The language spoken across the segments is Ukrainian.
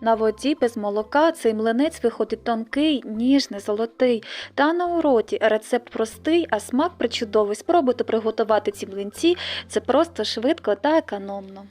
На воді без молока цей млинець виходить тонкий, ніжний, золотий. Та на уроті рецепт простий, а смак причудовий. Спробуйте приготувати ці млинці. Це просто швидко та економно.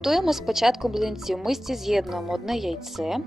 Готуємо спочатку млинці. В мисці з'єднуємо одне яйце,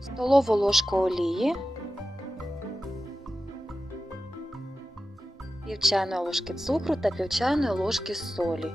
столову ложку олії, пів чайної ложки цукру та пів чайної ложки солі.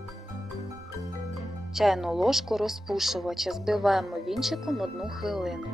Чайну ложку розпушувача збиваємо вінчиком одну хвилину.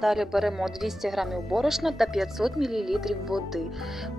Далі беремо 200 г борошна та 500 мл води.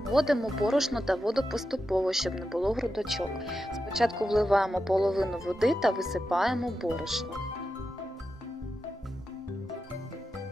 Вводимо борошно та воду поступово, щоб не було грудочок. Спочатку вливаємо половину води та висипаємо борошно.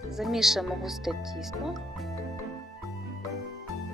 Замішуємо густе тісто,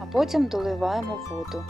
а потім доливаємо воду.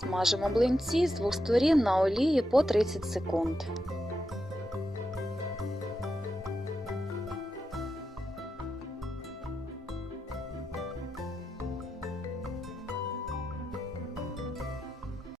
Смажимо блинці з двох сторін на олії по 30 секунд.